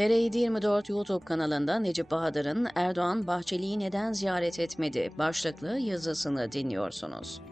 TR724 YouTube kanalında Necip Bahadır'ın Erdoğan Bahçeli'yi neden ziyaret etmedi başlıklı yazısını dinliyorsunuz.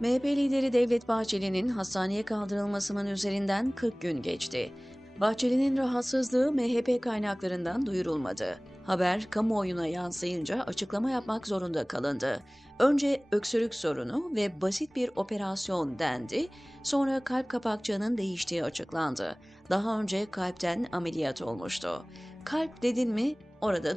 MHP lideri Devlet Bahçeli'nin hastaneye kaldırılmasının üzerinden 40 gün geçti. Bahçeli'nin rahatsızlığı MHP kaynaklarından duyurulmadı. Haber kamuoyuna yansıyınca açıklama yapmak zorunda kalındı. Önce öksürük sorunu ve basit bir operasyon dendi, sonra kalp kapakçığının değiştiği açıklandı. Daha önce kalpten ameliyat olmuştu. Kalp dedin mi orada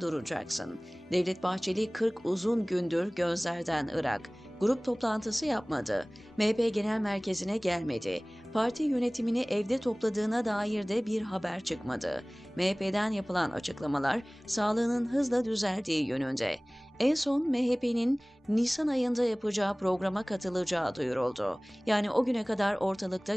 duracaksın. Devlet Bahçeli 40 uzun gündür gözlerden ırak. Grup toplantısı yapmadı. MHP Genel Merkezi'ne gelmedi. Parti yönetimini evde topladığına dair de bir haber çıkmadı. MHP'den yapılan açıklamalar sağlığının hızla düzeldiği yönünde. En son MHP'nin Nisan ayında yapacağı programa katılacağı duyuruldu. Yani o güne kadar ortalıkta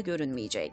görünmeyecek.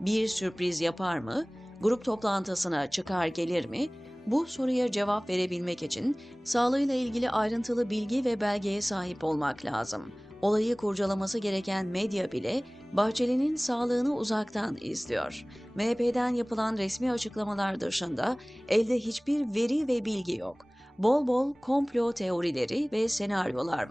Bir sürpriz yapar mı? Grup toplantısına çıkar gelir mi? Bu soruya cevap verebilmek için sağlığıyla ilgili ayrıntılı bilgi ve belgeye sahip olmak lazım. Olayı kurcalaması gereken medya bile Bahçeli'nin sağlığını uzaktan izliyor. MHP'den yapılan resmi açıklamalar dışında elde hiçbir veri ve bilgi yok. Bol bol komplo teorileri ve senaryolar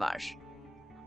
var.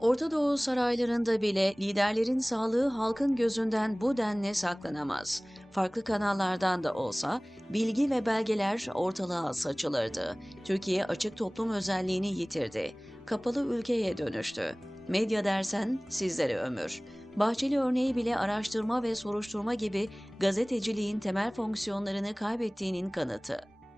Orta Doğu saraylarında bile liderlerin sağlığı halkın gözünden bu denle saklanamaz. Farklı kanallardan da olsa bilgi ve belgeler ortalığa saçılırdı. Türkiye açık toplum özelliğini yitirdi. Kapalı ülkeye dönüştü. Medya dersen sizlere ömür. Bahçeli örneği bile araştırma ve soruşturma gibi gazeteciliğin temel fonksiyonlarını kaybettiğinin kanıtı.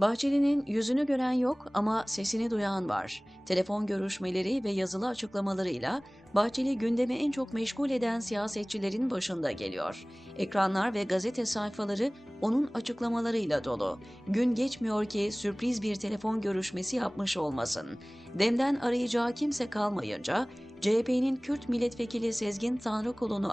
Bahçeli'nin yüzünü gören yok ama sesini duyan var. Telefon görüşmeleri ve yazılı açıklamalarıyla Bahçeli gündemi en çok meşgul eden siyasetçilerin başında geliyor. Ekranlar ve gazete sayfaları onun açıklamalarıyla dolu. Gün geçmiyor ki sürpriz bir telefon görüşmesi yapmış olmasın. Demden arayacağı kimse kalmayınca CHP'nin Kürt milletvekili Sezgin Tanrıkulu'nu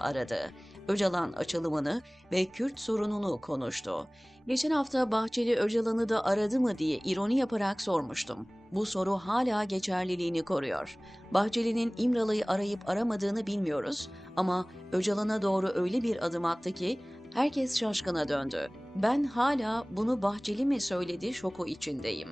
aradı. Öcalan açılımını ve Kürt sorununu konuştu. Geçen hafta Bahçeli Öcalan'ı da aradı mı diye ironi yaparak sormuştum. Bu soru hala geçerliliğini koruyor. Bahçeli'nin İmralı'yı arayıp aramadığını bilmiyoruz ama Öcalan'a doğru öyle bir adım attı ki herkes şaşkına döndü. Ben hala bunu Bahçeli mi söyledi şoku içindeyim.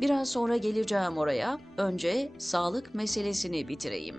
Biraz sonra geleceğim oraya. Önce sağlık meselesini bitireyim.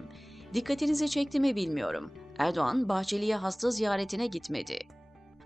Dikkatinizi çekti mi bilmiyorum. Erdoğan Bahçeli'ye hasta ziyaretine gitmedi.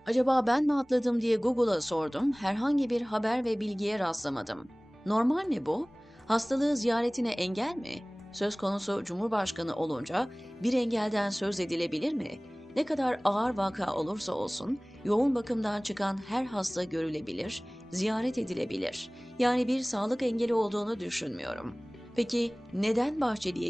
Acaba ben mi atladım diye Google'a sordum. Herhangi bir haber ve bilgiye rastlamadım. Normal mi bu? Hastalığı ziyaretine engel mi? Söz konusu Cumhurbaşkanı olunca bir engelden söz edilebilir mi? Ne kadar ağır vaka olursa olsun yoğun bakımdan çıkan her hasta görülebilir, ziyaret edilebilir. Yani bir sağlık engeli olduğunu düşünmüyorum. Peki neden Bahçeli'ye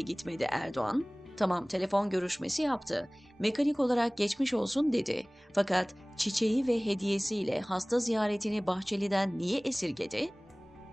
gitmedi Erdoğan? Tamam telefon görüşmesi yaptı. Mekanik olarak geçmiş olsun dedi. Fakat çiçeği ve hediyesiyle hasta ziyaretini Bahçeli'den niye esirgedi?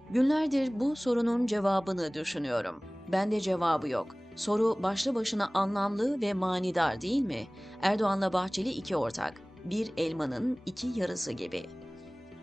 Günlerdir bu sorunun cevabını düşünüyorum. Bende cevabı yok. Soru başlı başına anlamlı ve manidar değil mi? Erdoğan'la Bahçeli iki ortak. Bir elmanın iki yarısı gibi.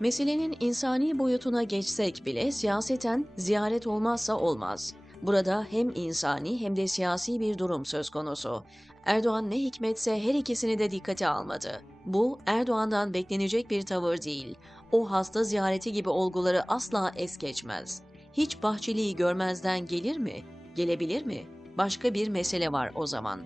Meselenin insani boyutuna geçsek bile siyaseten ziyaret olmazsa olmaz. Burada hem insani hem de siyasi bir durum söz konusu. Erdoğan ne hikmetse her ikisini de dikkate almadı. Bu Erdoğan'dan beklenecek bir tavır değil. O hasta ziyareti gibi olguları asla es geçmez. Hiç Bahçeli'yi görmezden gelir mi? Gelebilir mi? Başka bir mesele var o zaman.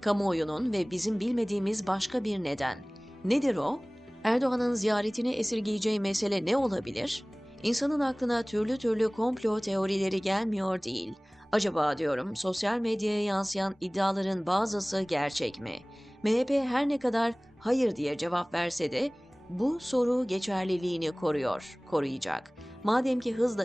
Kamuoyunun ve bizim bilmediğimiz başka bir neden. Nedir o? Erdoğan'ın ziyaretini esirgeyeceği mesele ne olabilir? İnsanın aklına türlü türlü komplo teorileri gelmiyor değil. Acaba diyorum sosyal medyaya yansıyan iddiaların bazısı gerçek mi? MHP her ne kadar hayır diye cevap verse de bu soru geçerliliğini koruyor, koruyacak. Madem ki hızla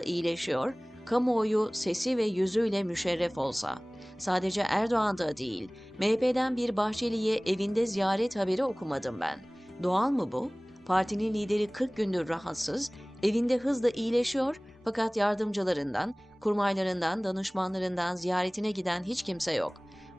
iyileşiyor, kamuoyu sesi ve yüzüyle müşerref olsa. Sadece Erdoğan'da değil, MHP'den bir Bahçeli'ye evinde ziyaret haberi okumadım ben. Doğal mı bu? Partinin lideri 40 gündür rahatsız, evinde hızla iyileşiyor fakat yardımcılarından, kurmaylarından, danışmanlarından ziyaretine giden hiç kimse yok.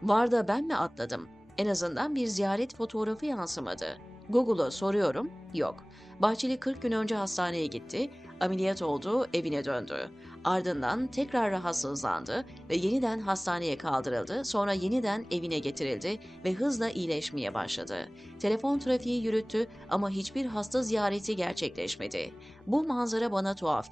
Var da ben mi atladım? En azından bir ziyaret fotoğrafı yansımadı. Google'a soruyorum, yok. Bahçeli 40 gün önce hastaneye gitti, ameliyat oldu, evine döndü. Ardından tekrar rahatsızlandı ve yeniden hastaneye kaldırıldı, sonra yeniden evine getirildi ve hızla iyileşmeye başladı. Telefon trafiği yürüttü ama hiçbir hasta ziyareti gerçekleşmedi. Bu manzara bana tuhaf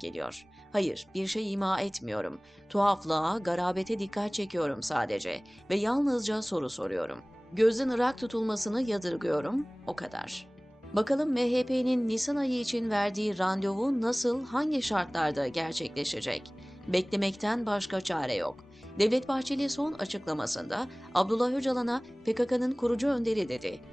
geliyor. Hayır, bir şey ima etmiyorum. Tuhaflığa, garabete dikkat çekiyorum sadece ve yalnızca soru soruyorum. Gözden ırak tutulmasını yadırgıyorum, o kadar. Bakalım MHP'nin Nisan ayı için verdiği randevu nasıl, hangi şartlarda gerçekleşecek? Beklemekten başka çare yok. Devlet Bahçeli son açıklamasında Abdullah Öcalan'a PKK'nın kurucu önderi dedi.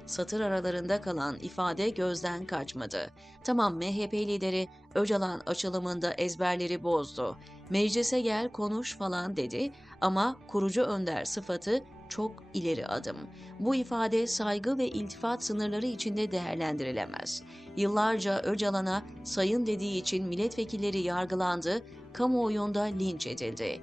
Satır aralarında kalan ifade gözden kaçmadı. Tamam MHP lideri Öcalan açılımında ezberleri bozdu. Meclise gel konuş falan dedi ama kurucu önder sıfatı çok ileri adım. Bu ifade saygı ve iltifat sınırları içinde değerlendirilemez. Yıllarca Öcalan'a sayın dediği için milletvekilleri yargılandı, kamuoyunda linç edildi.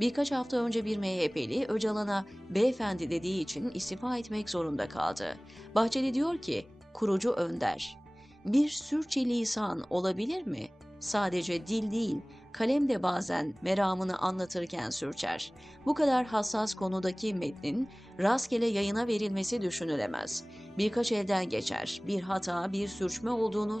Birkaç hafta önce bir MHP'li Öcalan'a beyefendi dediği için istifa etmek zorunda kaldı. Bahçeli diyor ki, kurucu önder. Bir sürçülisan olabilir mi? Sadece dil değil, kalem de bazen meramını anlatırken sürçer. Bu kadar hassas konudaki metnin rastgele yayına verilmesi düşünülemez. Birkaç elden geçer, bir hata, bir sürçme olduğunu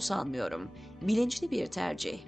sanmıyorum. Bilinçli bir tercih.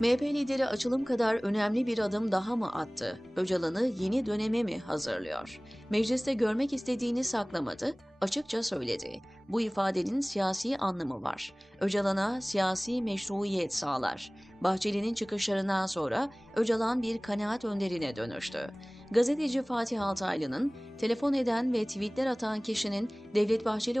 MHP lideri açılım kadar önemli bir adım daha mı attı? Öcalan'ı yeni döneme mi hazırlıyor? Mecliste görmek istediğini saklamadı, açıkça söyledi. Bu ifadenin siyasi anlamı var. Öcalan'a siyasi meşruiyet sağlar. Bahçeli'nin çıkışlarından sonra Öcalan bir kanaat önderine dönüştü. Gazeteci Fatih Altaylı'nın telefon eden ve tweetler atan kişinin Devlet Bahçeli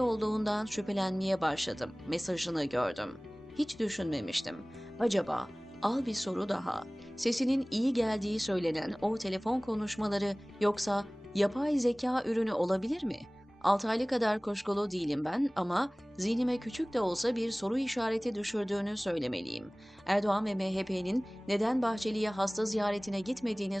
olduğundan şüphelenmeye başladım mesajını gördüm. Hiç düşünmemiştim. Acaba Al bir soru daha. Sesinin iyi geldiği söylenen o telefon konuşmaları yoksa yapay zeka ürünü olabilir mi? Altı kadar kuşkulu değilim ben ama zihnime küçük de olsa bir soru işareti düşürdüğünü söylemeliyim. Erdoğan ve MHP'nin neden Bahçeli'ye hasta ziyaretine gitmediğini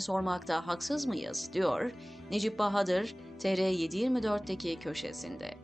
sormakta haksız mıyız, diyor Necip Bahadır, TR724'deki köşesinde.